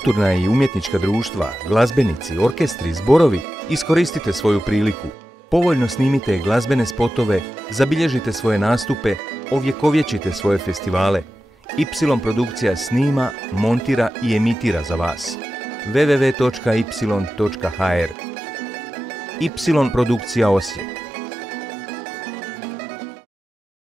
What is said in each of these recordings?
kulturna i umjetnička društva, glazbenici, orkestri, zborovi, iskoristite svoju priliku. Povoljno snimite glazbene spotove, zabilježite svoje nastupe, ovjekovječite svoje festivale. Y produkcija snima, montira i emitira za vas. www.y.hr Y produkcija Osijek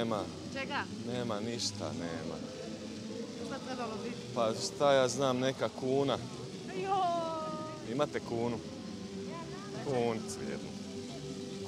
Nema. Čega? Nema ništa, nema. Šta trebalo biti? Pa šta ja znam, neka kuna. Joj! Imate kunu? Kunicu jednu.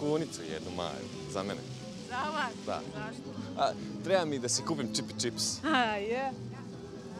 Kunicu jednu maju, za mene. Za vas? Da. Zašto? A, treba mi da si kupim čipi čips. A, je.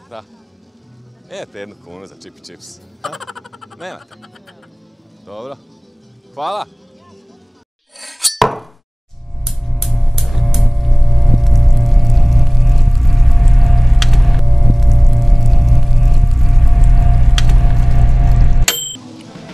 Da. Imate jednu kunu za čipi čips. Nemate? Dobro. Hvala.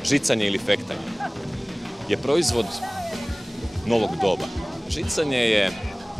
Žicanje ili fektanje je proizvod novog doba. Žicanje je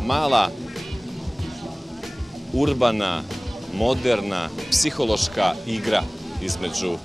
mala, urbana, moderna, psihološka igra između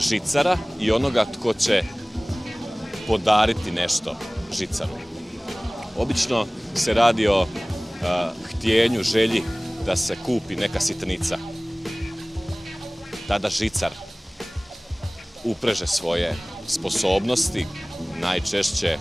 žicara i onoga tko će podariti nešto žicaru. Obično se radi o a, htjenju, želji da se kupi neka sitnica. Tada žicar upreže svoje sposobnosti, najčešće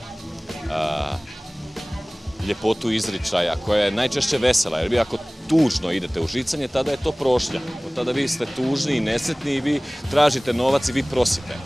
ljepotu izričaja koja je najčešće vesela, jer vi ako tužno idete u žicanje, tada je to prošlja. Od tada vi ste tužni i nesretni i vi tražite novac i vi prosite.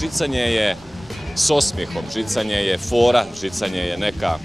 Žicanje je s osmijehom, žicanje je fora, žicanje je neka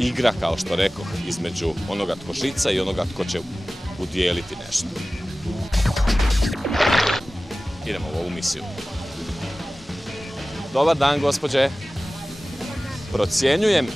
igra, kao što rekoh, između onoga tko žica i onoga tko će udjeliti nešto. Idemo u ovu misiju. Dobar dan, gospođe. Procjenjujem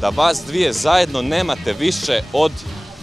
da vas dvije zajedno nemate više od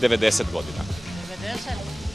90 godina. 90?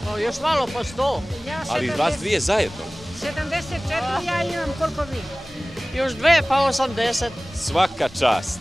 Pa još malo po 100. Ja Ali 70 vas dvije zajedno. 74, ja imam koliko vi. Još dve pa 80. Svaka čast.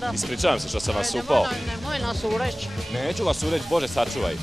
Da? Ispričavam se što sam vas Nemoj upao. na- Nemoj nas ureći. Neću vas ureći, Bože sačuvaj.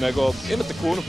Nego, imate kunu.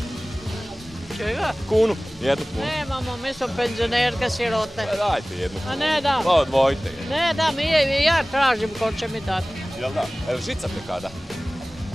Čega? Kunu, jednu kunu. Nemamo, mi smo penzionerke sirote. E, Dajte jednu A kunu. ne dam. Pa odvojite je. Ne da, mi je, ja tražim ko će mi dati. Jel da? Evo, žicate kada?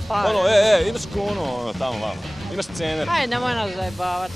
Pa, Ono, e, e, imaš kunu, ono, tamo vamo. Imaš cener. Aj, nemoj nas zajebavati.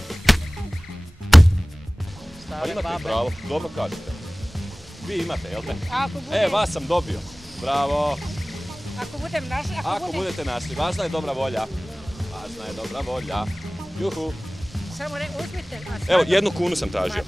Pa imate babe. pravo, dobro kažete. Vi imate, jel te? Ako budem, E, vas sam dobio. Bravo. ako budem našla, ako, Ako budem, budete našli, važna je dobra volja. Važna je dobra volja. Juhu. Samo re, uzmite. Evo, jednu kunu sam tražio.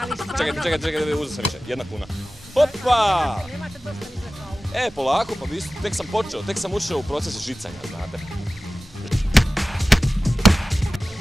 Ali stvarno, Čekajte, čekajte, čekajte, uzeo sam više. Jedna kuna. Hopa! Nemate dosta ni za kavu. E, polako, pa vi, tek sam počeo, tek sam ušao u proces žicanja, znate.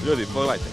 Ljudi, pogledajte.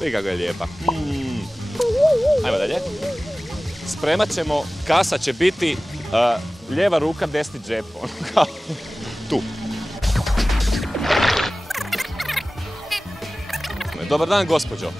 Vidi kako je lijepa. Mm. Ajmo dalje. Spremat ćemo, kasa će biti uh, lijeva ruka, desni džep. ono kao tu. Dobar dan, gospođo.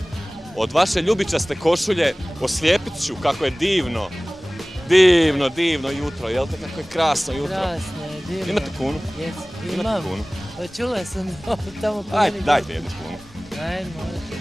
Od vaše ljubičaste košulje oslijepit ću kako je divno, divno, divno jutro, jel te kako je krasno jutro. Krasno je, divno. Imate kunu? Imate imam. kunu? Pa čula sam tamo po Ajde, dajte jednu kunu. Ajde, može.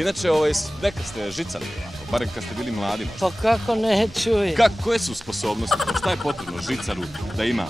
Inače, ovaj, nekad ste žicali ovako, barem kad ste bili mladi možda. Pa kako ne čuje? Ka, koje su sposobnosti, to? šta je potrebno žicaru da ima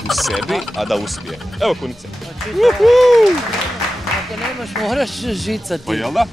u sebi, a da uspije? Evo kunice. Pa čitaj, ako nemaš moraš žicati. Pa jel da?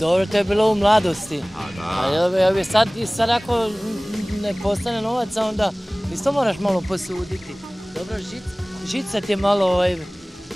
Dobro, to je bilo u mladosti. A da. A jel, sad, i sad ako ne postane novaca, onda isto moraš malo posuditi. Dobro, žic, žica ti je malo ovaj,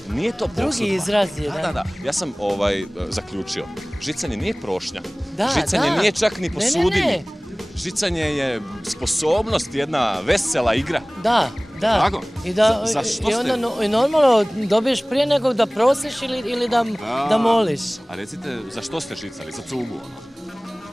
Nije to Drugi izraz je, Da, da. da. Ja sam ovaj, zaključio. Žicanje nije prošnja. Da, Žicanje da. nije čak ni Ne, ne, posudini. ne. Žicanje je sposobnost, jedna vesela igra. Da, da. Tako? I, da, Za- za što i onda ste- no- i normalno dobiješ prije nego da prosiš ili, ili da, da moliš. A recite, za što ste žicali? Za cugu, ono?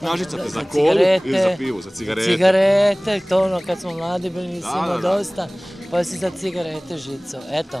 Nažicate za, Za kolu cigarete, ili za pivu? Za cigarete? Cigarete, to ono kad smo mladi bili nisi imao dosta, pa si za cigarete žicao, eto.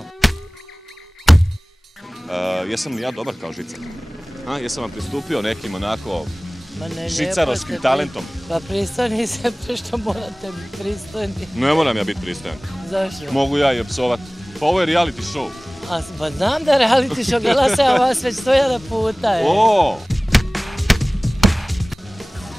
Uh, jesam li ja dobar kao žicar? A, jesam vam pristupio nekim onako ne, talentom. Pa pristojni se, što morate biti pristojni. Ne moram ja biti pristojan. Zašto? Mogu ja i opsovat. Pa ovo je reality show. A, pa znam da reality show, gledala sam ja vas već stojada puta. E. O!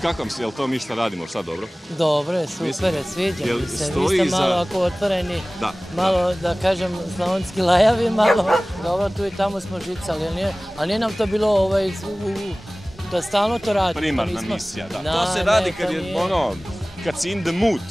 Kako vam se, jel to mi šta radimo sad dobro? Dobro je, super Mislim, je, sviđa jel mi se. Vi ste malo za- ako otvoreni, Da. malo da kažem slavonski lajavi, malo. Dobro, tu i tamo smo žicali, ali nije, ali nije nam to bilo ovaj, u, u- da stalno to radimo. Primarna nismo- misija, da. Na, to se radi kad je nije. ono, kad si in the mood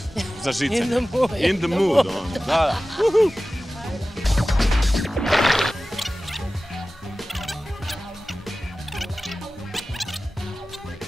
za žicanje. In the mood, In the mood, ono. Da, da.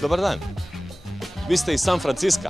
Dobar dan. Vi ste iz San Franciska.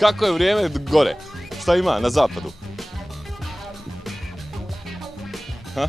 Kako je vrijeme gore? Šta ima na zapadu? Ha?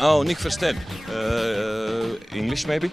Oh, nicht verstehen. Uh, English maybe?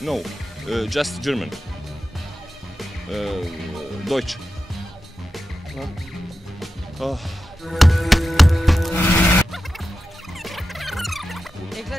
No. Uh, just German. Uh, Deutsch. Oh.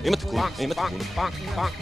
Imate kunu, imate kunu.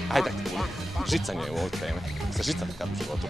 Ajde, kunu. Žicanje je u ovoj teme. Sa žicanje kad u životu.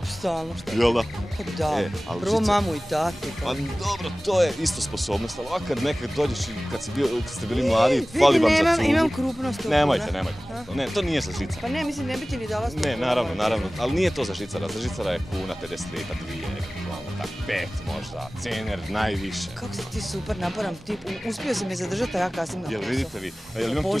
Stalno što? Jel da? Pa da. E, Prvo žica- mamu i tatu. Pa Pa. dobro, to je isto sposobnost, ali ovak kad nekad dođeš i kad, si bio, kad ste bili mladi, fali vam za nemam, cugu. imam krupnost. Nemojte, nemojte. Ne, to nije za žica. Pa ne, mislim, ne bi ti ni dala Ne, naravno, naravno, ali nije to za žicara. Za žicara je kuna, 50 lipa, dvije, eventualno, tak, pet možda, cener najviše. Kako si ti super naporan tip. Uspio si me zadržati, a ja kasnim na Jel vidite vi? Jel imam tu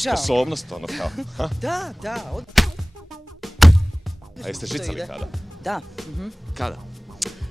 sposobnost, ono kao? Ha? Da, da. Od... A jeste žicali ide. kada? Da. mhm. Kada?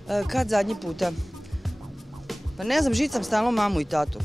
E, kad zadnji puta? Pa ne znam, žicam stalno mamu i tatu.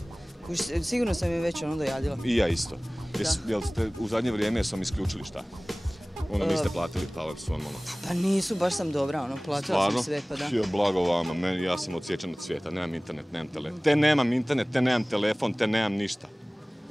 Sigurno sam im već ono dojadila. I ja isto. Jes, jel ste u zadnje vrijeme sam isključili šta? Ono E. niste platili pa su vam ono... Pa nisu, baš sam dobra, ono, platila Stvarno? sam sve, pa da. Je, blago vama, meni, ja sam odsječan od svijeta, nemam internet, nemam telefon. Te nemam internet, te nemam telefon, te nemam ništa.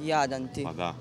Jadan ti. Pa da.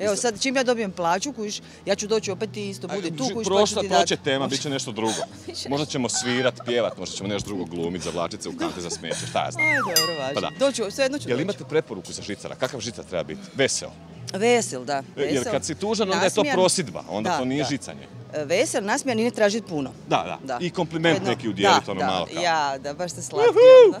Evo sad, čim ja dobijem plaću, kužiš, ja ću doći opet ti isto, budi tu, Ži- kužiš, pa ću prošla, ti proće tema, bit će nešto drugo. Možda ćemo svirat, pjevat, možda ćemo nešto drugo glumit, zavlačit se u kante za smeće, šta ja znam. Aj, dobro, važi. Pa da. Doću, svejedno ću Jel doći. imate preporuku za žicara? Kakav žicar treba biti? Veseo. Vesel, da. E, Jer Vesel. kad si tužan, onda je to prosidba, onda Da, to nije da. žicanje. E, Vesel, nasmijan i ne tražit puno. Da, da. I kompliment Jedno- neki da, ono da, malo kao. Ja, da, baš ste slatki.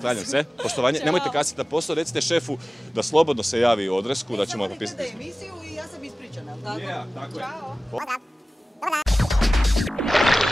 Klanjam se, poštovanje, nemojte kasniti na posao, recite šefu da slobodno se javi u odresku, da ćemo napisati. emisiju i ja sam ispričana, tako? Yeah, tako je.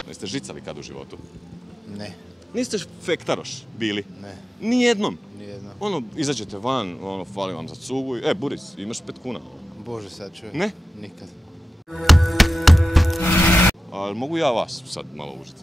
Jeste žicali kad u životu? Ne, Niste fektaroš bili? ne, Nijednom. nijedno. Ono, izađete van, ono, fali vam za cugu i, e, Buris, imaš pet kuna. Bože sad čovjek. Ne? Nikad. Ali mogu ja vas sad malo užiti?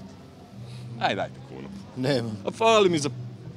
Aj, dajte kunu. Nema, A fali mi za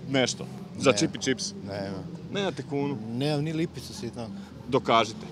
nešto. Za Ne. čip i čips. nema. Nemate kunu. Nemam ni lipicu sitnog. Dokažite.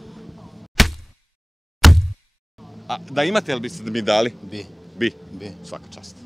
A da imate, jel biste mi dali? Bi, Bi. bi. Svaka čast.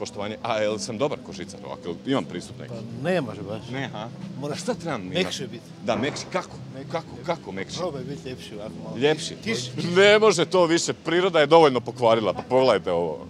Poštovanje. A, jel sam dobar ko žicar ovako? Imam pristup neki? Pa ne može baš. Ne, ha? Moraš šta trebam imati? mekše biti. Da, mekši. Kako? Kako? Kako mekši? Probaj biti ljepši ovako malo. Ljepši. Tiši. Ne može to više, priroda je dovoljno pokvarila, pa pogledajte ovo.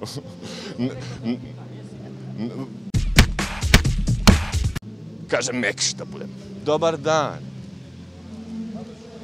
Kaže mekši da budem. Dobar dan.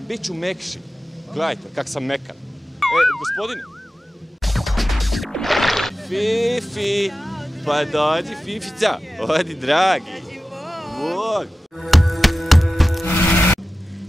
Biću mekši. Gledajte kak sam mekan. E, gospodine. Fifi. Pa dođi Fifica. Odi dragi. Bog.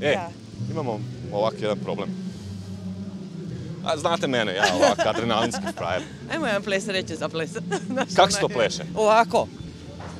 E, imamo ovak jedan problem. A znate mene, ja ovak adrenalinski frajer. Ajmo jedan ples reći za ples. Kako se to pleše? Ovako.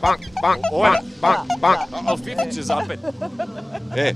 Bang, bang, bang, bang, bang. Ali Fifi će zapet. E.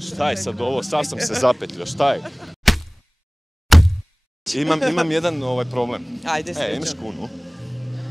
Šta je sad ovo? Sad sam se zapetljao, šta je? Imam, imam jedan ovaj problem. Ajde, E, srećo. imaš kunu?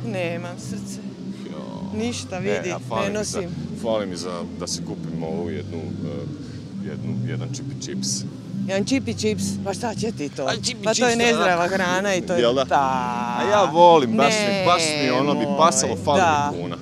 Nemam srce. Ništa, E, vidi, a ne mi za- nosim. Fali mi za da si kupim ovu jednu, e, jednu, jedan čipi čips. Jedan čipi čips, pa šta će ti to? A čipi Pa to je nezdrava hrana i to je... Jel da? A ja volim, baš mi, baš mi ono bi pasalo, fali da. mi kuna.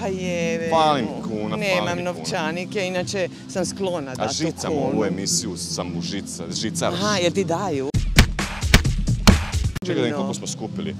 Pa je, Fali mi kuna, Nemam novčanike, inače sam sklona da A tu žicam ovu emisiju, sam u žica, žicar. Aha, jer ti daju. Čekaj da koliko smo skupili.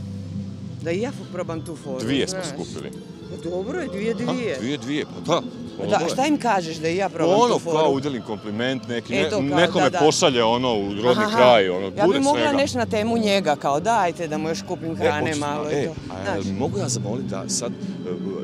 Da i ja probam tu foru, Dvije smo skupili. Pa dobro je, dvije, dvije. dvije, dvije, pa da. Da, ovo je. šta im kažeš da i ja probam Ono tu foru? kao udjelim kompliment neki, E, ne- to kao, nekome da, da. pošalje ono u rodni Aha, kraj, ono, Ja bude bi mogla svega. nešto na temu njega, kao dajte da mu još kupim hrane hoćeš malo e, i to. a, Znaš, mogu ja zamoliti da sad, e,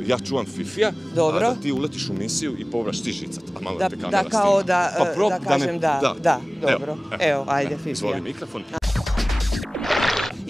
ja čuvam Fifija, Dobro. a da ti uletiš u misiju i povraš ti žicat, a malo da, te kamera da kao da, Pa e, prob- da me- kažem da, da, dobro. Evo, ajde, Fifija. Izvoli mikrofon.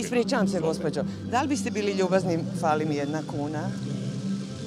Ispričavam se, gospođo. Da li biste bili ljubazni, fali mi jedna kuna?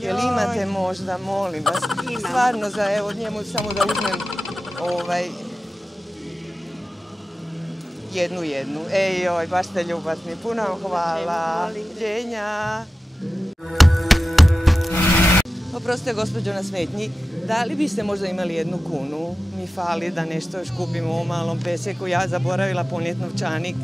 Jel imate možda, molim vas? Stvarno, za evo njemu samo da uzmem ovaj, jednu jednu. Ej, joj, baš ste ljubazni. Puno vam hvala. Ljenja. Oprostite, gospođo na smetnji, da li biste možda imali jednu kunu? Mi fali da nešto još kupimo u malom peseku. Ja zaboravila ponijeti novčanik.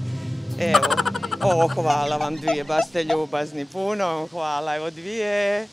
Evo, o, hvala vam dvije, baš ste ljubazni. Puno hvala, evo dvije.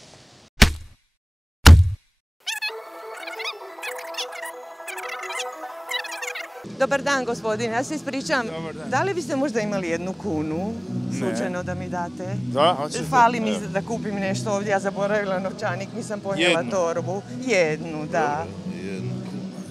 Dobar dan, gospodine. Ja se ispričam. Da li biste možda imali jednu kunu? Slučajno da mi date? Da, hoćeš Fali mi da kupim nešto ovdje. Ja zaboravila novčanik, nisam ponijela Jednu? torbu. Jednu, da. Jednu.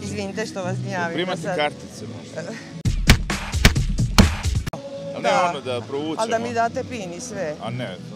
Izvinite što vas gnjavim. Primate sad. kartice možda. Ne Da. ono da provučemo. Ali da mi date pin i sve. A ne, to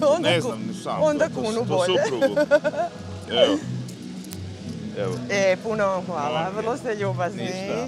ne. Onda ne ku- znam ni sam. onda to, to, kunu to bolje. suprugu. Evo. Evo. E, puno vam hvala, Dobro. vrlo ste ljubazni. Ništa.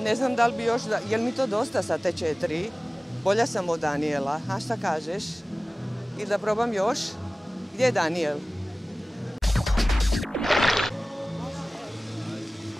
Ne znam da li bi još, da, jel mi to dosta sa te četiri? Bolja sam od Danijela, a šta kažeš? I da probam još? Gdje je Danijel?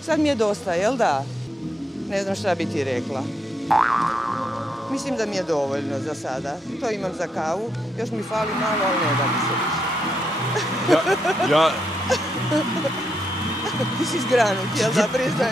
Sad mi je dosta, jel da? Ne znam šta bi ti rekla. Mislim da mi je dovoljno za sada. To imam za kavu. Još mi fali malo, ali ne da mi se više. Ja, ja, Ti si zgranut, jel da, priznaj?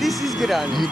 Ti si zgranut.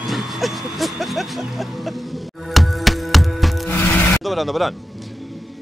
dobar dan, dobar dan.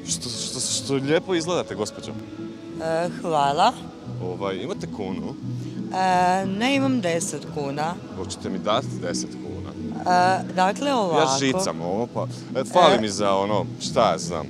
Što, što, što lijepo izgledate, gospođo. E, hvala. Ovaj, imate kunu, E, ne imam 10 kuna. hoćete mi dati 10 kuna. E, dakle, ovako. Ja žicam ovo, pa e, fali E. mi za ono, šta ja znam.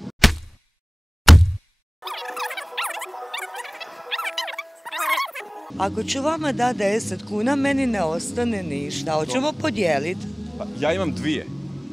Ako ću vama da 10 kuna, meni ne ostane ništa. Hoćemo podijeliti. Pa, ja imam dvije.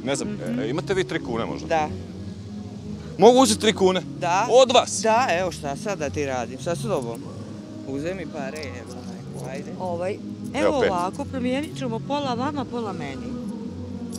Ne znam, e, imate vi tri kune možda? Da. Mogu uzeti tri kune? Da. Od vas? Da, evo šta sad da ti radim, šta s tobom? Uzemi pare, evo, ajde. Ovaj, Evo ovako, promijenit ćemo pola vama, pola meni.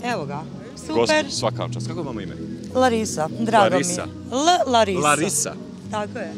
Evo ga. Super. Gospođo, svaka vam čast. Kako je vama ime? Larisa, drago Larisa. mi. L Larisa. Larisa. Tako je. E,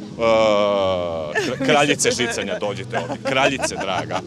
kra- kraljice žicanja, dođite ovdje. Kraljice, draga.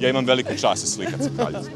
Ja imam veliku čast se slikat sa kraljicom.